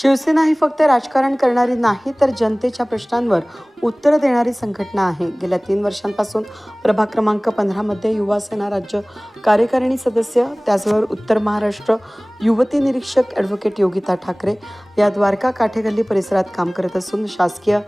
शिवसेना ही फक्त राजकारण करणारी नाही तर जनतेच्या प्रश्नांवर उत्तर देणारी संघटना आहे. गेल्या तीन वर्षांपासून प्रभाग क्रमांक पंधरामध्ये युवा सेना राज्य कार्यकारिणी सदस्य त्याचबरोबर उत्तर महाराष्ट्र युवती निरीक्षक ॲडव्होकेट योगिता ठाकरे या द्वारका काठेगल्ली परिसरात काम करत असून शासकीय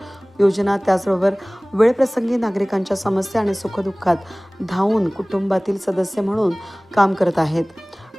योजना त्याचबरोबर वेळप्रसंगी नागरिकांच्या समस्या आणि सुखदुःखात धावून कुटुंबातील सदस्य म्हणून काम करत आहेत.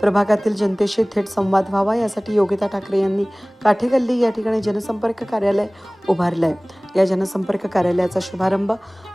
प्रभागातील जनतेशी थेट संवाद व्हावा यासाठी योगिता ठाकरे यांनी काठेगल्ली या ठिकाणी जनसंपर्क कार्यालय उभारलं आहे या जनसंपर्क कार्यालयाचा शुभारंभ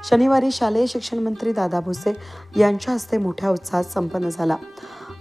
शनिवारी शालेय शिक्षण मंत्री दादा भुसे यांच्या हस्ते मोठ्या उत्साहात संपन्न झाला.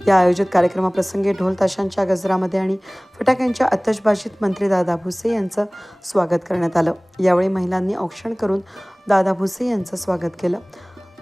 या आयोजित कार्यक्रमाप्रसंगी ढोल ताशांच्या गजरामध्ये आणि फटाक्यांच्या आतषबाजीत मंत्री दादा भुसे यांचं स्वागत करण्यात आलं. यावेळी महिलांनी औक्षण करून दादा भुसे यांचं स्वागत केलं.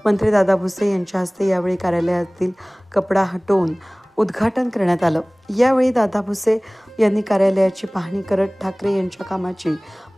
मंत्री दादा भुसे यांच्या हस्ते यावेळी कार्यालयातील कपडा हटवून उद्घाटन करण्यात आलं. यावेळी दादा भुसे यांनी कार्यालयाची पाहणी करत ठाकरे यांच्या कामाची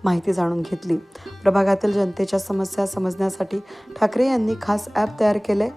माहिती जाणून घेतली. प्रभागातील जनतेच्या समस्या समजण्यासाठी ठाकरे यांनी खास ॲप तयार केले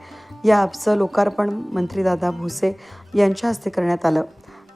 या ॲपचं लोकार्पण मंत्री दादा भुसे यांच्या हस्ते करण्यात आलं.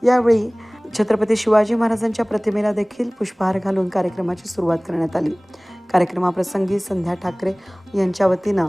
यावेळी छत्रपती शिवाजी महाराजांच्या प्रतिमेला देखील पुष्पहार घालून कार्यक्रमाची सुरुवात करण्यात आली. कार्यक्रमाप्रसंगी संध्या ठाकरे यांच्या वतीनं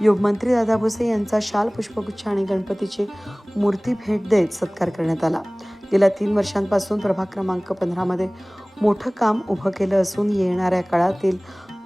योगमंत्री दादा भुसे यांचा शाल पुष्पगुच्छ आणि गणपतीची मूर्ती भेट देत सत्कार करण्यात आला. गेल्या तीन वर्षांपासून प्रभाग क्रमांक पंधरामध्ये मोठं काम उभं केलं असून येणाऱ्या काळातील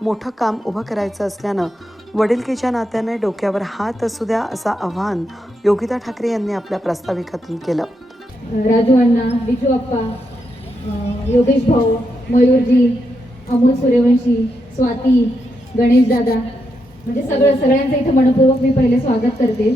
मोठं काम उभं करायचं असल्यानं वडीलकीच्या नात्याने डोक्यावर हात असू द्या असं आव्हान योगिता ठाकरे यांनी आपल्या प्रास्ताविकातून केलं. राजू अण्णा बिजू अप्पा योगेश भाऊ मयूरजी अमोल सूर्यवंशी स्वाती गणेश दादा म्हणजे सगळं सगळ्यांचं इथं मनपूर्वक मी पहिले स्वागत करते.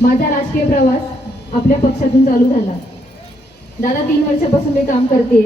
माझा राजकीय प्रवास आपल्या पक्षातून चालू झाला. दादा तीन वर्षापासून मी काम करते.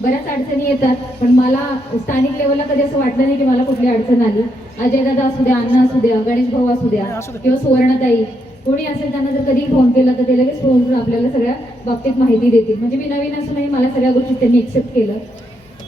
बऱ्याच अडचणी येतात पण मला स्थानिक लेवलला कधी असं वाटलं नाही की मला कुठली अडचण आली. अजय दादा असू द्या अण्णा असू द्या गणेश भाऊ असू द्या किंवा सुवर्णताई. कोणी असेल त्यांना जर कधी फोन केला तर ते लगेच फोन करून आपल्याला सगळ्या बाबतीत माहिती देतील. म्हणजे मी नवीन असूनही मला सगळ्या गोष्टी त्यांनी एक्सेप्ट केलं.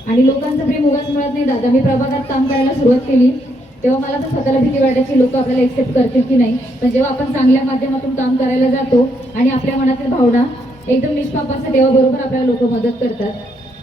आणि लोकांचं प्रेम उगाच मिळत नाही दादा. मी प्रभागात काम करायला सुरुवात केली. तेव्हा मला तर स्वतःला भीती वाटायची लोक आपल्याला एक्सेप्ट करतील की नाही. पण जेव्हा आपण चांगल्या माध्यमातून काम करायला जातो आणि आपल्या मनातील भावना एकदम निष्पाप असते तेव्हा बरोबर आपल्याला लोक मदत करतात.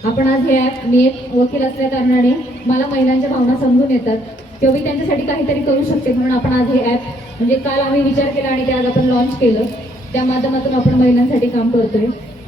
आपण आज हे ॲप मी एक वकील असल्या कारणाने मला महिलांच्या भावना समजून येतात. किंवा मी त्यांच्यासाठी काहीतरी करू शकते म्हणून आपण आज हे ॲप म्हणजे काल आम्ही विचार केला आणि ते आज आपण लॉन्च केलं. त्या माध्यमातून आपण महिलांसाठी काम करतोय.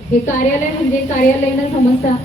हे कार्यालय म्हणजे कार्यालय न समजता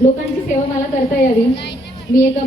लोकांची सेवा मला करता यावी. मी एका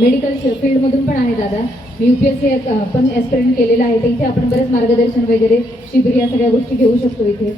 मेडिकल फील्डमधून पण आहे दादा. मी युपीएससी पण ॲस्पिरंट केलेलं आहे. तर इथे आपण बरेच मार्गदर्शन वगैरे शिबिर या सगळ्या गोष्टी घेऊ शकतो इथे.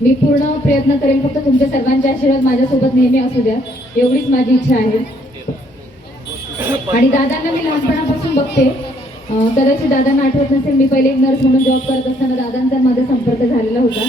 मी पूर्ण प्रयत्न करेन फक्त तुमच्या सर्वांचे आशीर्वाद माझ्यासोबत नेहमी असू द्या. एवढीच माझी इच्छा आहे. आणि दादांना मी लहानपणापासून बघते. कदाचित दादांना आठवत नसेल मी पहिले एक नर्स म्हणून जॉब करत असताना दादांचा माझा संपर्क झालेला होता.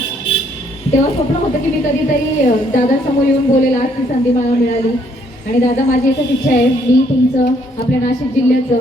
तेव्हा स्वप्न होतं की मी कधीतरी दादासमोर दादांसमोर येऊन बोलेल आज ती संधी मला मिळाली. आणि दादा माझी एकच इच्छा आहे मी तुमचं आपल्या नाशिक जिल्ह्याचं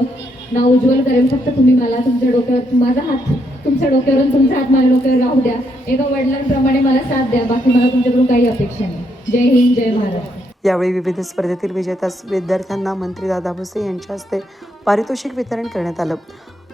नाव उज्ज्वल करेन. फक्त तुम्ही मला तुमच्या डोक्यावर माझा हात तुमच्या डोक्यावरून तुमचा हात माझ्या डोक्यावर राहू द्या. एका वडिलांप्रमाणे मला साथ द्या बाकी मला तुमच्याकडून काही अपेक्षा नाही. जय हिंद जय महाराष्ट्र यावेळी विविध स्पर्धेतील विजेत्या विद्यार्थ्यांना मंत्री दादा भुसे यांच्या हस्ते पारितोषिक वितरण करण्यात आलं.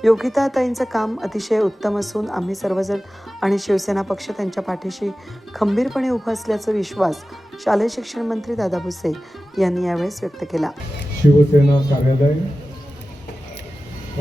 योगिता ताईंचं काम अतिशय उत्तम असून आम्ही सर्वजण आणि शिवसेना पक्ष त्यांच्या पाठीशी खंबीरपणे उभं असल्याचा विश्वास शालेय शिक्षण मंत्री दादा भुसे यांनी यावेळेस व्यक्त केला. शिवसेना कार्यालय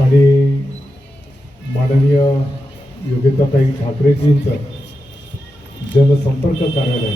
आणि माननीय योगिताताई ठाकरेजींचं जनसंपर्क कार्यालय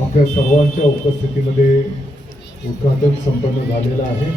आपल्या सर्वांच्या उपस्थितीमध्ये उद्घाटन संपन्न झालेलं आहे.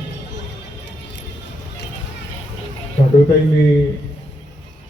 ठाकरेताई मी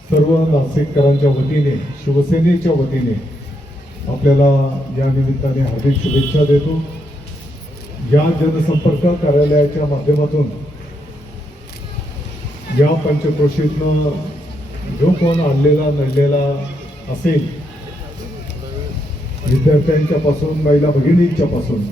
सर्व नाशिककरांच्या वतीने शिवसेनेच्या वतीने आपल्याला या निमित्ताने हार्दिक शुभेच्छा देतो. या जनसंपर्क कार्यालयाच्या माध्यमातून या पंचक्रोशीतनं जो कोण आणलेला नडलेला असेल विद्यार्थ्यांच्या पासून महिला भगिनींच्या पासून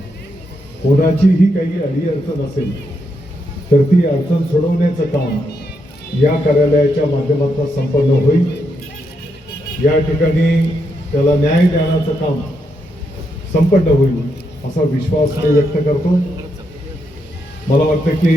कोणाचीही काही अडी अडचण असेल तर ती अडचण सोडवण्याचं काम या कार्यालयाच्या माध्यमातून संपन्न होईल. या ठिकाणी त्याला न्याय देण्याचं काम संपन्न होईल. असा विश्वास मी व्यक्त करतो. मला वाटतं की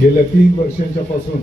गेल्या तीन वर्षांच्या पासून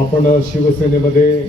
आपण शिवसेनेमध्ये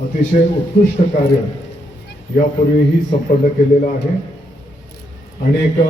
अतिशय उत्कृष्ट कार्य यापूर्वीही संपन्न केलेलं आहे. अनेक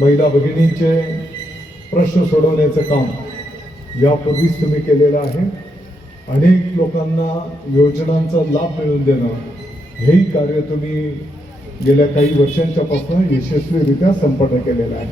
महिला भगिनींचे प्रश्न सोडवण्याचं काम यापूर्वीच तुम्ही केलेलं आहे. अनेक लोकांना योजनांचा लाभ मिळवून देणं हेही कार्य तुम्ही गेल्या काही वर्षांच्यापासून यशस्वीरित्या संपन्न केलेला आहे.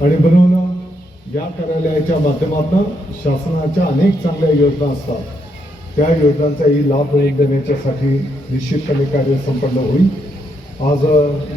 आणि म्हणून या कार्यालयाच्या माध्यमातून शासनाच्या अनेक चांगल्या योजना असतात. त्या योजनांचाही लाभ मिळवून देण्याच्यासाठी निश्चितपणे कार्य संपन्न होईल. आज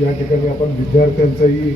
या ठिकाणी आपण विद्यार्थ्यांचंही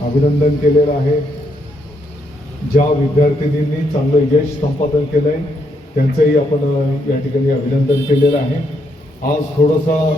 अभिनंदन केलेलं आहे. ज्या विद्यार्थिनींनी चांगलं यश संपादन केलंय त्यांचंही आपण या ठिकाणी अभिनंदन केलेलं आहे. आज थोडंसं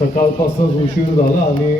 सकाळपासूनच उशीर झाला आणि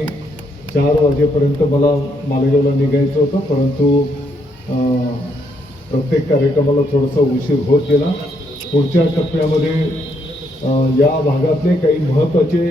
चार वाजेपर्यंत मला मालेगावला निघायचं होतं परंतु प्रत्येक कार्यक्रमाला थोडासा उशीर होत गेला. पुढच्या टप्प्यामध्ये या भागातले काही महत्त्वाचे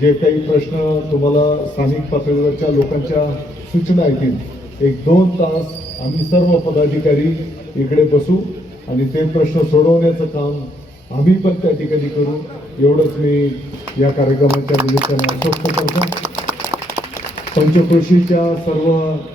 जे काही प्रश्न तुम्हाला स्थानिक पातळीवरच्या लोकांच्या सूचना येतील एक दोन तास आम्ही सर्व पदाधिकारी इकडे बसू आणि ते प्रश्न सोडवण्याचं काम आम्ही पण त्या ठिकाणी करू एवढंच मी या कार्यक्रमाच्या निमित्तानं आश्वस्त करतो. पंचक्रोशीच्या सर्व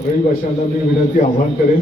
रहिवाशांना मी विनंती आवाहन करेन.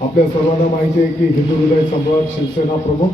आपल्या सर्वांना माहिती आहे की हिंदू हृदय सम्राट शिवसेना प्रमुख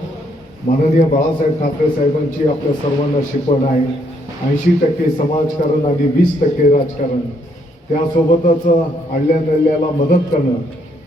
माननीय बाळासाहेब ठाकरे साहेबांची आपल्या सर्वांना शिकवण आहे. ऐंशी टक्के समाजकारण आणि वीस टक्के राजकारण. त्यासोबतच अडल्या नल्ल्याला मदत करणं.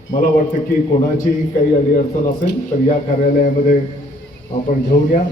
मला वाटतं की कोणाची काही अडीअडचण असेल तर या कार्यालयामध्ये आपण घेऊन या.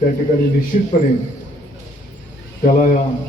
त्या ठिकाणी निश्चितपणे त्याला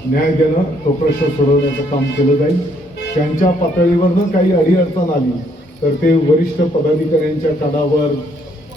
न्याय देणं तो प्रश्न सोडवण्याचं काम केलं जाईल. त्यांच्या पातळीवरनं काही अडीअडचण आली तर ते वरिष्ठ पदाधिकाऱ्यांच्या कानावर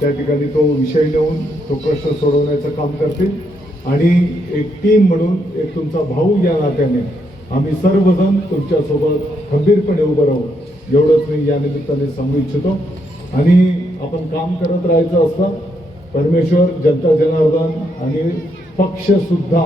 त्या ठिकाणी तो विषय नेऊन तो प्रश्न सोडवण्याचं काम करतील. आणि एक टीम म्हणून एक तुमचा भाऊ या नात्याने आम्ही सर्वजण तुमच्यासोबत खंबीरपणे उभं राहू. एवढंच मी या निमित्ताने सांगू इच्छितो. आणि आपण काम करत राहायचं असतं परमेश्वर जनता जनार्दन आणि पक्षसुद्धा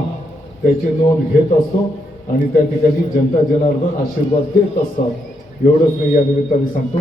त्याची नोंद घेत असतो आणि त्या ठिकाणी जनता जनार्दन आशीर्वाद देत असतात. एवढंच मी या निमित्ताने सांगतो.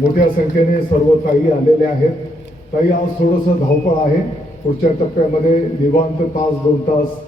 मोठ्या संख्येने सर्व ताई आलेले आहेत. ताई आज थोडंसं धावपळ आहे. पुढच्या टप्प्यामध्ये निवांत तास दोन तास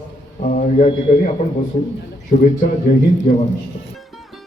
या ठिकाणी आपण बसू. शुभेच्छा. जय हिंद. जय महाराष्ट्र.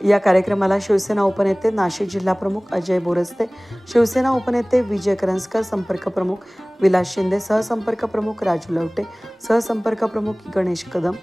या कार्यक्रमाला शिवसेना उपनेते नाशिक जिल्हा प्रमुख अजय बोरस्ते शिवसेना उपनेते विजय करंजकर संपर्क प्रमुख विलास शिंदे सहसंपर्क प्रमुख राजू लवटे सहसंपर्क प्रमुख गणेश कदम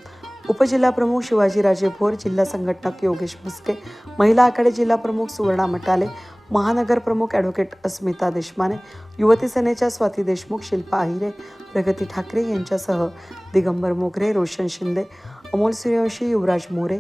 उपजिल्हाप्रमुख शिवाजीराजे भोर जिल्हा संघटक योगेश म्हस्के महिला आखाडे जिल्हा प्रमुख सुवर्णा मटाले महानगर प्रमुख ॲडव्होकेट अस्मिता देशमाने युवती सेनेच्या स्वाती देशमुख शिल्पा आहिरे प्रगती ठाकरे यांच्यासह दिगंबर मोगरे रोशन शिंदे अमोल सूर्यवंशी युवराज मोरे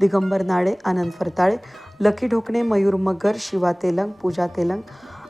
दिगंबर नाळे आनंद फरताळे लकी ढोकणे मयूर मगर शिवा तेलंग पूजा तेलंग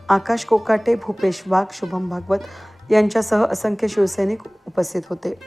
आकाश कोकाटे भूपेश वाघ शुभम भागवत यांच्यासह असंख्य शिवसैनिक उपस्थित होते.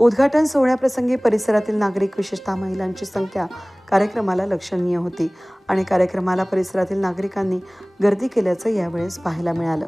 उद्घाटन सोहळ्याप्रसंगी परिसरातील नागरिक विशेषतः महिलांची संख्या कार्यक्रमाला लक्षणीय होती आणि कार्यक्रमाला परिसरातील नागरिकांनी गर्दी केल्याचं यावेळेस पाहायला मिळालं.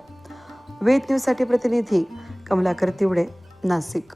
वेद न्यूजसाठी प्रतिनिधी कमलाकर तिवडे नाशिक.